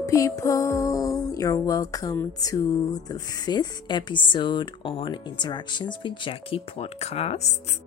Hello, people. You're welcome to the fifth episode on Interactions with Jackie podcast.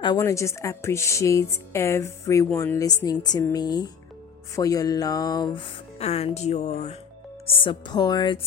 I want to just appreciate everyone listening to me for your love and your support.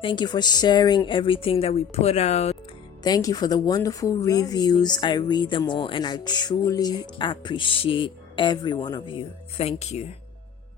Thank you for sharing everything that we put out. Thank you for the wonderful reviews. I read them all and I truly appreciate every one of you. Thank you.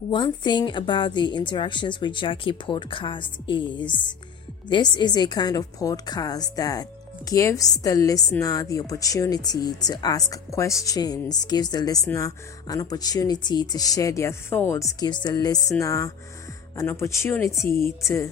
One thing about the Interactions with Jackie podcast is this is a kind of podcast that gives the listener the opportunity to ask questions, gives the listener an opportunity to share their thoughts, gives the listener an opportunity to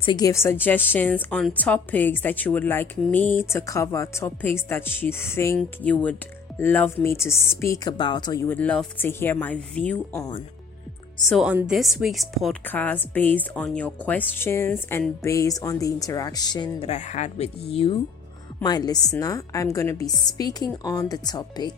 to give suggestions on topics that you would like me to cover, topics that you think you would love me to speak about or you would love to hear my view on. So, on this week's podcast, based on your questions and based on the interaction that I had with you, my listener, I'm going to be speaking on the topic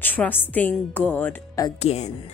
trusting God again.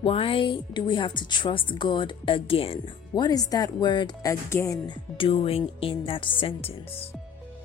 Why do we have to trust God again? What is that word again doing in that sentence?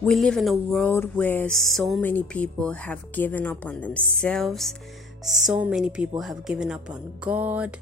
We live in a world where so many people have given up on themselves, so many people have given up on God,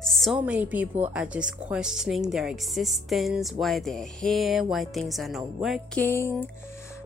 so many people are just questioning their existence, why they're here, why things are not working,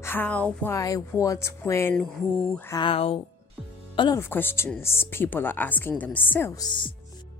how, why, what, when, who, how. A lot of questions people are asking themselves.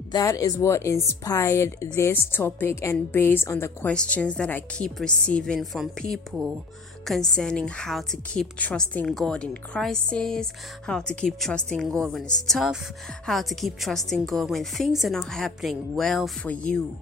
That is what inspired this topic, and based on the questions that I keep receiving from people concerning how to keep trusting God in crisis, how to keep trusting God when it's tough, how to keep trusting God when things are not happening well for you.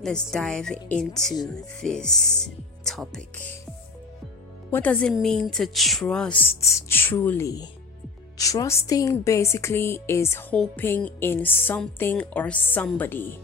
Let's dive into this topic. What does it mean to trust truly? Trusting basically is hoping in something or somebody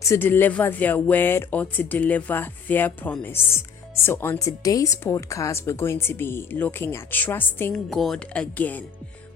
to deliver their word or to deliver their promise. So, on today's podcast, we're going to be looking at trusting God again.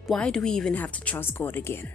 Why do we even have to trust God again?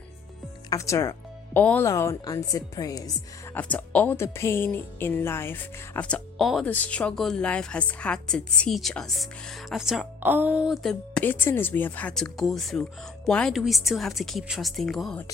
After all our unanswered prayers, after all the pain in life, after all the struggle life has had to teach us, after all the bitterness we have had to go through, why do we still have to keep trusting God?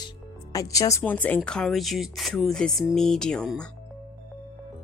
I just want to encourage you through this medium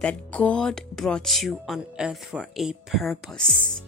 that God brought you on earth for a purpose.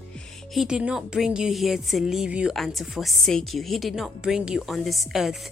He did not bring you here to leave you and to forsake you. He did not bring you on this earth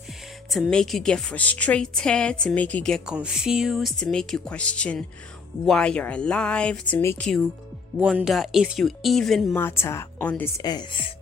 to make you get frustrated, to make you get confused, to make you question why you're alive, to make you wonder if you even matter on this earth.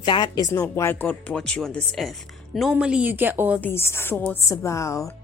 That is not why God brought you on this earth. Normally, you get all these thoughts about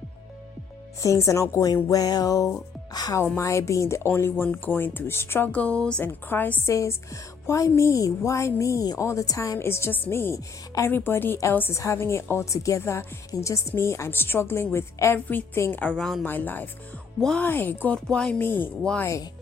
things are not going well, how am I being the only one going through struggles and crises? Why me? Why me? All the time it's just me. Everybody else is having it all together, and just me, I'm struggling with everything around my life. Why? God, why me? Why?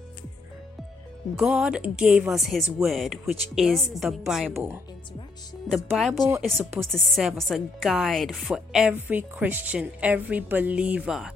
God gave us His Word, which is the Bible. The Bible is supposed to serve as a guide for every Christian, every believer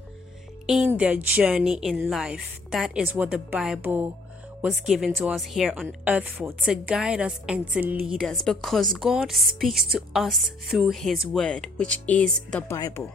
in their journey in life. That is what the Bible was given to us here on earth for to guide us and to lead us because God speaks to us through His Word, which is the Bible.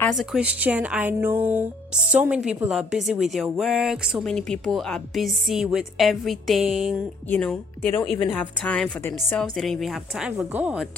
As a Christian, I know so many people are busy with their work, so many people are busy with everything, you know, they don't even have time for themselves, they don't even have time for God.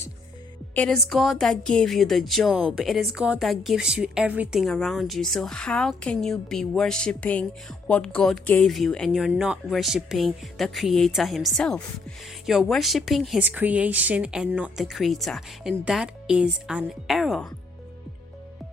It is God that gave you the job. It is God that gives you everything around you. So, how can you be worshiping what God gave you and you're not worshiping the Creator Himself? You're worshiping His creation and not the Creator. And that is an error.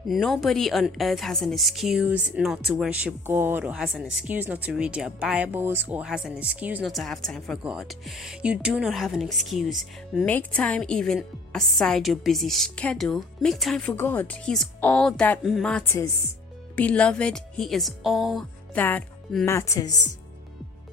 Nobody on earth has an excuse not to worship God, or has an excuse not to read their Bibles, or has an excuse not to have time for God. You do not have an excuse. Make time even aside your busy schedule. Make time for God. He's all that matters. Beloved, He is all that matters.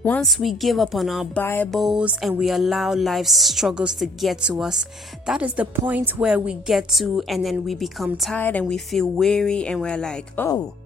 Once we give up on our Bibles and we allow life's struggles to get to us, that is the point where we get to, and then we become tired and we feel weary, and we're like, oh,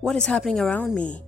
what is happening around me?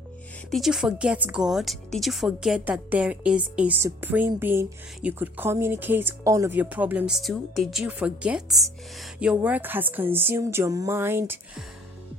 Did you forget God? Did you forget that there is a supreme being you could communicate all of your problems to? Did you forget? Your work has consumed your mind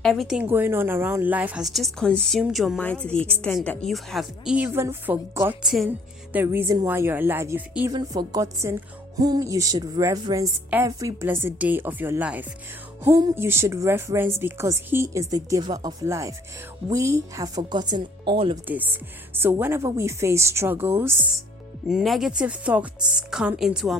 everything going on around life has just consumed your mind to the extent that you have even forgotten the reason why you're alive. You've even forgotten whom you should reverence every blessed day of your life. Whom you should reverence because he is the giver of life. We have forgotten all of this. So, whenever we face struggles, negative thoughts come into our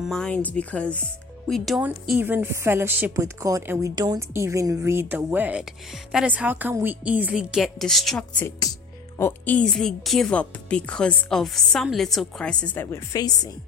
minds because we don't even fellowship with God and we don't even read the word. That is how come we easily get distracted or easily give up because of some little crisis that we're facing.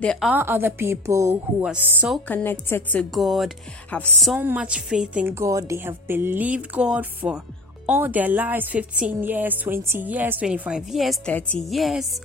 There are other people who are so connected to God, have so much faith in God, they have believed God for all their lives 15 years, 20 years, 25 years, 30 years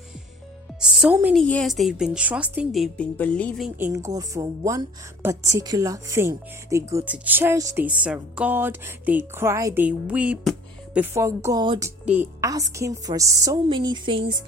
so many years they've been trusting, they've been believing in God for one particular thing. They go to church, they serve God, they cry, they weep before God, they ask Him for so many things,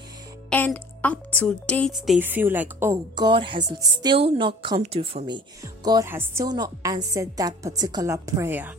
and up to date they feel like, oh, God has still not come through for me. God has still not answered that particular prayer.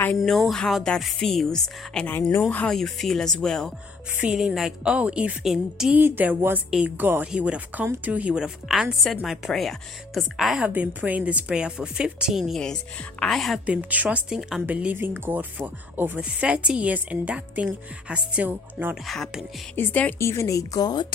I know how that feels, and I know how you feel as well. Feeling like, oh, if indeed there was a God, He would have come through, He would have answered my prayer. Because I have been praying this prayer for 15 years. I have been trusting and believing God for over 30 years, and that thing has still not happened. Is there even a God?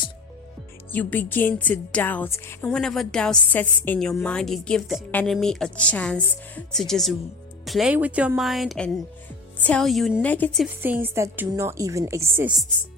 you begin to doubt. And whenever doubt sets in your mind, you give the enemy a chance to just play with your mind and tell you negative things that do not even exist.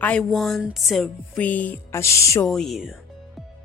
I want to reassure you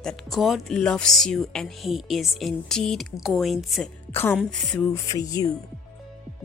that God loves you and He is indeed going to come through for you.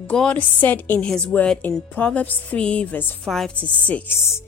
God said in His word in Proverbs 3, verse 5 to 6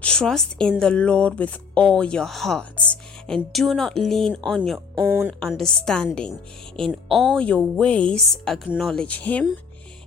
Trust in the Lord with all your heart and do not lean on your own understanding. In all your ways, acknowledge Him,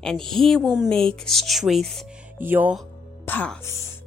and He will make straight your path.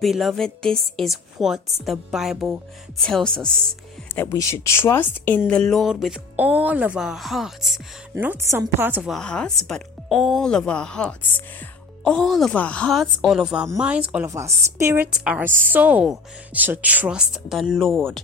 Beloved, this is what the Bible tells us that we should trust in the Lord with all of our hearts, not some part of our hearts, but all of our hearts all of our hearts, all of our minds, all of our spirit, our soul should trust the Lord.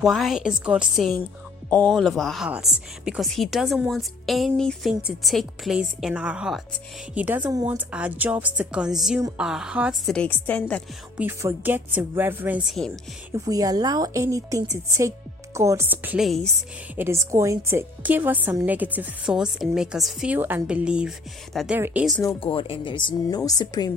Why is God saying all of our hearts? Because He doesn't want anything to take place in our hearts. He doesn't want our jobs to consume our hearts to the extent that we forget to reverence Him. If we allow anything to take God's place, it is going to give us some negative thoughts and make us feel and believe that there is no God and there is no supreme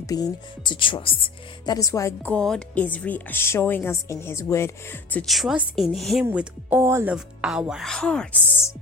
being to trust. That is why God is reassuring us in His word to trust in Him with all of our hearts.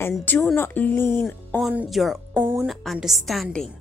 And do not lean on your own understanding.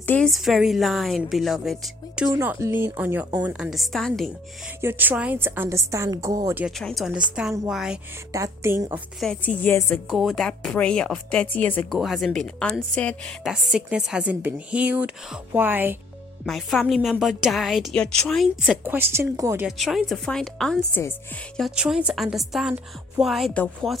This very line, beloved, do not lean on your own understanding. You're trying to understand God. You're trying to understand why that thing of 30 years ago, that prayer of 30 years ago hasn't been answered, that sickness hasn't been healed, why my family member died. You're trying to question God. You're trying to find answers. You're trying to understand why, the what,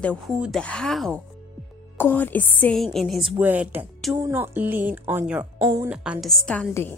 the who, the how. God is saying in His word that do not lean on your own understanding.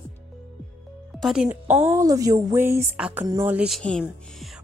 But in all of your ways, acknowledge Him.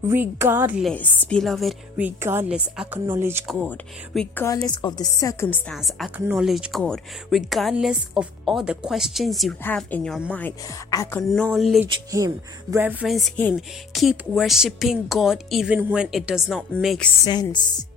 Regardless, beloved, regardless, acknowledge God. Regardless of the circumstance, acknowledge God. Regardless of all the questions you have in your mind, acknowledge Him. Reverence Him. Keep worshiping God even when it does not make sense.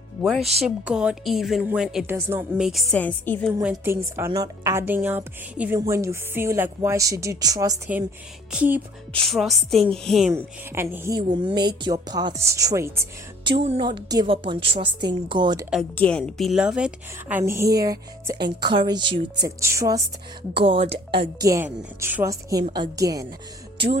Worship God even when it does not make sense, even when things are not adding up, even when you feel like, why should you trust Him? Keep trusting Him, and He will make your path straight. Do not give up on trusting God again. Beloved, I'm here to encourage you to trust God again. Trust Him again do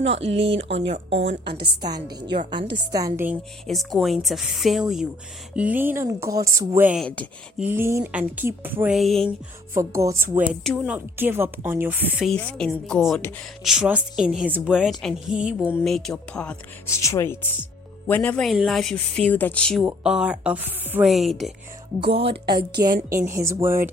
not lean on your own understanding. Your understanding is going to fail you. Lean on God's word. Lean and keep praying for God's word. Do not give up on your faith in God. Trust in His word, and He will make your path straight. Whenever in life you feel that you are afraid, God again in His Word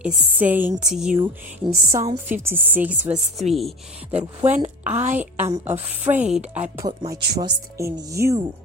is saying to you in Psalm 56, verse 3, that when I am afraid, I put my trust in you.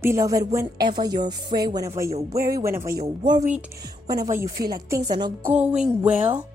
Beloved, whenever you're afraid, whenever you're worried, whenever you're worried, whenever you feel like things are not going well,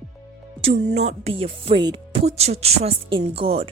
do not be afraid. Put your trust in God.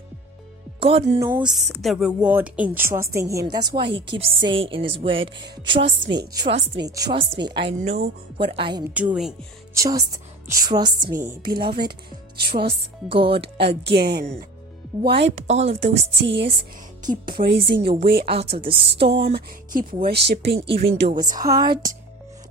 God knows the reward in trusting Him. That's why He keeps saying in His word, Trust me, trust me, trust me. I know what I am doing. Just trust me. Beloved, trust God again. Wipe all of those tears. Keep praising your way out of the storm. Keep worshiping even though it's hard.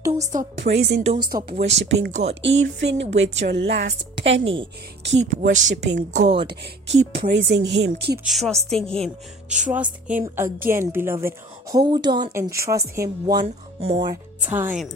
Don't stop praising, don't stop worshiping God. Even with your last penny, keep worshiping God. Keep praising Him. Keep trusting Him. Trust Him again, beloved. Hold on and trust Him one more time.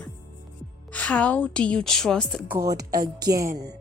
How do you trust God again?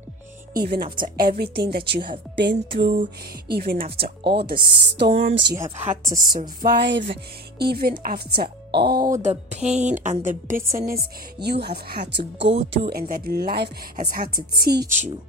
Even after everything that you have been through, even after all the storms you have had to survive, even after all the pain and the bitterness you have had to go through and that life has had to teach you,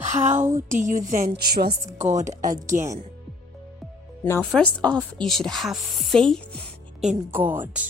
how do you then trust God again? Now, first off, you should have faith in God.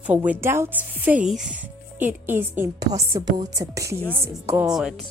For without faith, it is impossible to please God.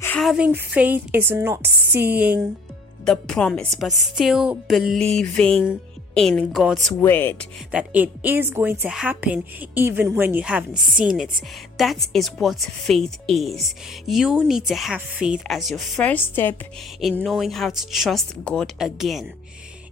Having faith is not seeing the promise, but still believing in God's word that it is going to happen even when you haven't seen it. That is what faith is. You need to have faith as your first step in knowing how to trust God again.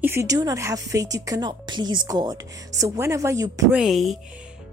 If you do not have faith, you cannot please God. So, whenever you pray,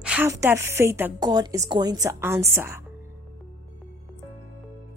have that faith that God is going to answer.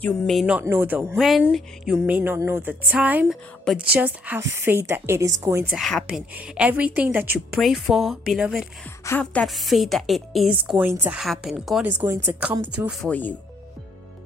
You may not know the when, you may not know the time, but just have faith that it is going to happen. Everything that you pray for, beloved, have that faith that it is going to happen. God is going to come through for you.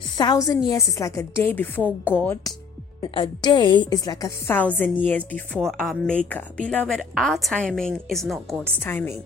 Thousand years is like a day before God. And A day is like a thousand years before our Maker. Beloved, our timing is not God's timing.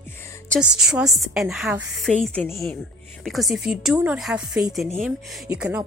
Just trust and have faith in Him. Because if you do not have faith in Him, you cannot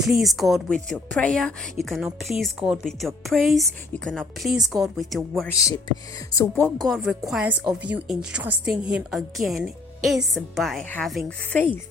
please God with your prayer. You cannot please God with your praise. You cannot please God with your worship. So, what God requires of you in trusting Him again is by having faith.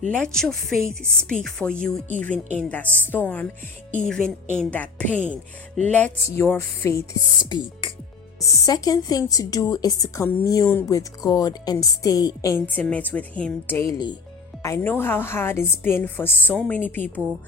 Let your faith speak for you even in that storm, even in that pain. Let your faith speak. Second thing to do is to commune with God and stay intimate with Him daily. I know how hard it's been for so many people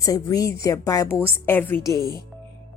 to read their Bibles every day.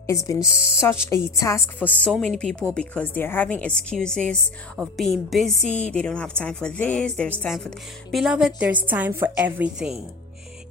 It's been such a task for so many people because they're having excuses of being busy. They don't have time for this. There's time for. Th- Beloved, there's time for everything.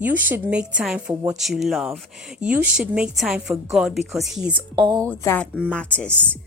You should make time for what you love. You should make time for God because He is all that matters.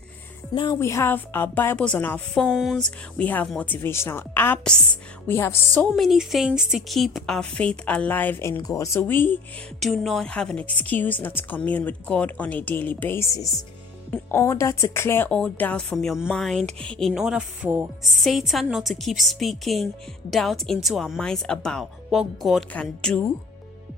Now we have our Bibles on our phones, we have motivational apps, we have so many things to keep our faith alive in God. So we do not have an excuse not to commune with God on a daily basis. In order to clear all doubt from your mind, in order for Satan not to keep speaking doubt into our minds about what God can do,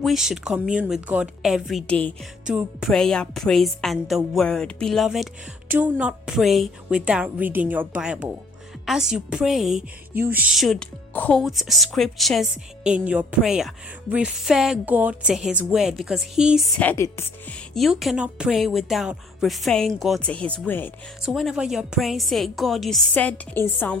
we should commune with God every day through prayer, praise, and the word. Beloved, do not pray without reading your Bible. As you pray, you should quote scriptures in your prayer. Refer God to His word because He said it. You cannot pray without referring God to His word. So, whenever you're praying, say, God, you said in Psalm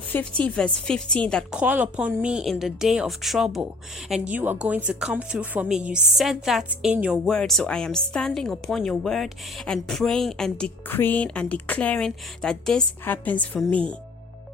50, verse 15, that call upon me in the day of trouble and you are going to come through for me. You said that in your word. So, I am standing upon your word and praying and decreeing and declaring that this happens for me.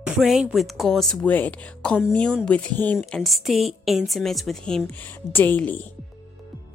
Pray with God's word, commune with Him, and stay intimate with Him daily.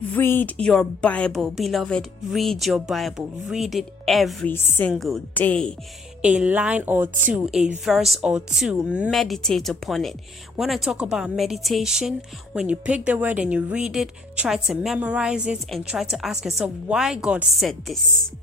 Read your Bible, beloved. Read your Bible. Read it every single day. A line or two, a verse or two. Meditate upon it. When I talk about meditation, when you pick the word and you read it, try to memorize it and try to ask yourself why God said this.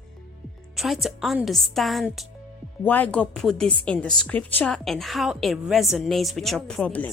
Try to understand why God put this in the scripture and how it resonates with your problem.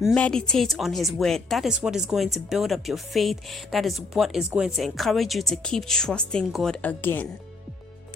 Meditate on His word. That is what is going to build up your faith. That is what is going to encourage you to keep trusting God again.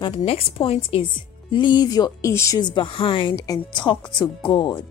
Now, the next point is leave your issues behind and talk to God.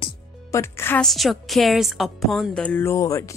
But cast your cares upon the Lord.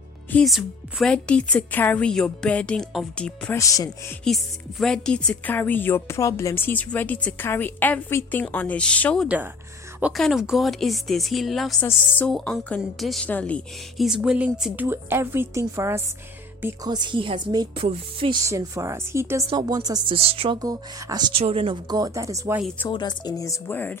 He's ready to carry your burden of depression. He's ready to carry your problems. He's ready to carry everything on his shoulder. What kind of God is this? He loves us so unconditionally. He's willing to do everything for us because He has made provision for us. He does not want us to struggle as children of God. That is why He told us in His Word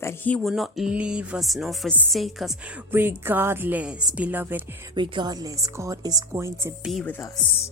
that He will not leave us nor forsake us, regardless, beloved, regardless. God is going to be with us.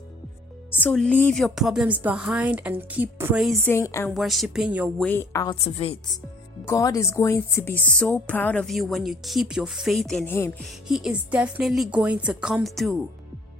So leave your problems behind and keep praising and worshiping your way out of it. God is going to be so proud of you when you keep your faith in Him. He is definitely going to come through.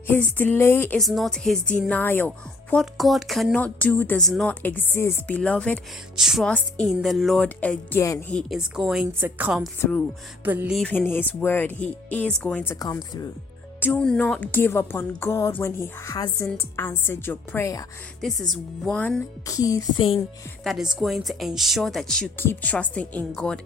His delay is not his denial. What God cannot do does not exist, beloved. Trust in the Lord again. He is going to come through. Believe in His word. He is going to come through. Do not give up on God when He hasn't answered your prayer. This is one key thing that is going to ensure that you keep trusting in God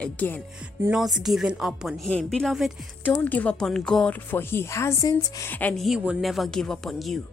again, not giving up on Him. Beloved, don't give up on God, for He hasn't and He will never give up on you.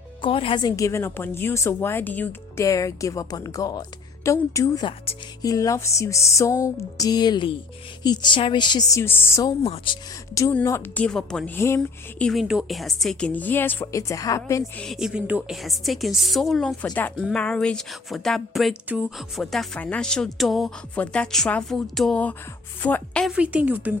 God hasn't given up on you, so why do you dare give up on God? Don't do that. He loves you so dearly. He cherishes you so much. Do not give up on Him, even though it has taken years for it to happen, even though it has taken so long for that marriage, for that breakthrough, for that financial door, for that travel door, for everything you've been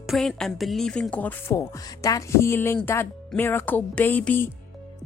praying and believing God for. That healing, that miracle baby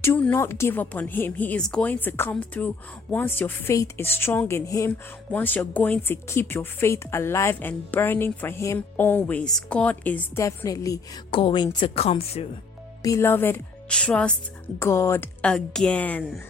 do not give up on Him. He is going to come through once your faith is strong in Him, once you're going to keep your faith alive and burning for Him always. God is definitely going to come through. Beloved, trust God again.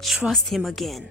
Trust Him again.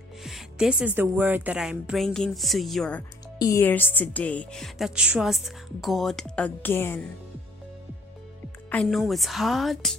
This is the word that I am bringing to your ears today that trust God again. I know it's hard.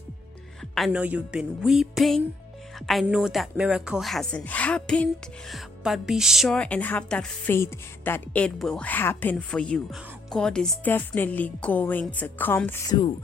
I know you've been weeping. I know that miracle hasn't happened, but be sure and have that faith that it will happen for you. God is definitely going to come through.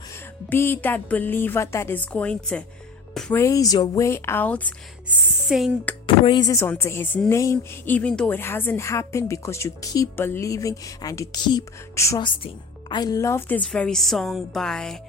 Be that believer that is going to praise your way out, sing praises unto his name, even though it hasn't happened, because you keep believing and you keep trusting. I love this very song by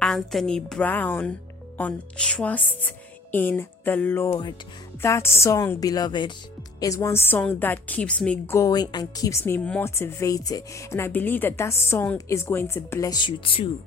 Anthony Brown on trust in the Lord. That song, beloved, is one song that keeps me going and keeps me motivated. And I believe that that song is going to bless you too.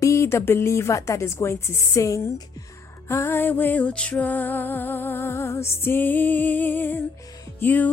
Be the believer that is going to sing, I will trust in you,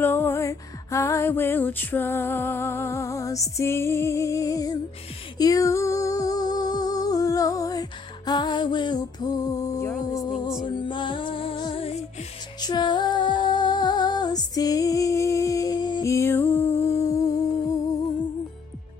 Lord. I will trust in you. Lord, I will put my trust in you.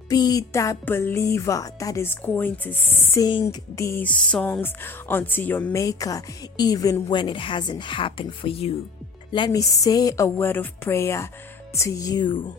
Be that believer that is going to sing these songs unto your Maker, even when it hasn't happened for you. Let me say a word of prayer to you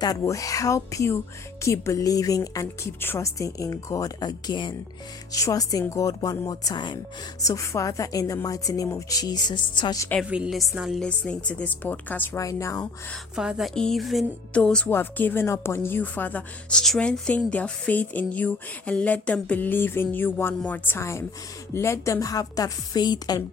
that will help you keep believing and keep trusting in God again. Trust in God one more time. So, Father, in the mighty name of Jesus, touch every listener listening to this podcast right now. Father, even those who have given up on you, Father, strengthen their faith in you and let them believe in you one more time. Let them have that faith and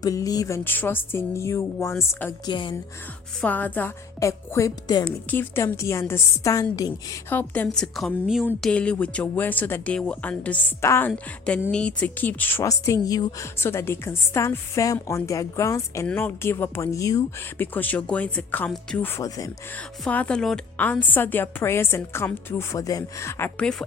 believe and trust in you once again. Father, equip them, give them the understanding, help them to commune daily with your word so that they will understand the need to keep trusting you so that they can stand firm on their grounds and not give up on you because you're going to come through for them. Father, Lord, answer their prayers and come through for them. I pray for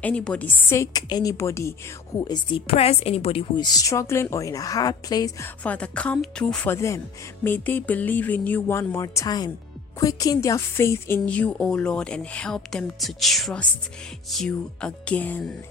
anybody sick, anybody who is depressed, anybody who is struggling or in a hard place. Father, come through for them. May they believe in you one more time. Quicken their faith in you, O Lord, and help them to trust you again.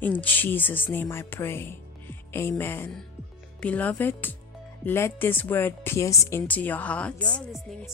In Jesus' name I pray. Amen. Beloved, let this word pierce into your hearts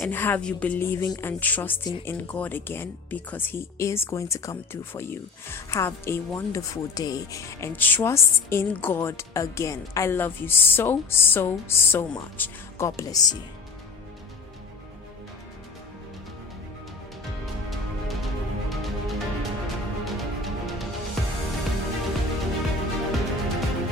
and have you believing and trusting in God again because He is going to come through for you. Have a wonderful day and trust in God again. I love you so, so, so much. God bless you.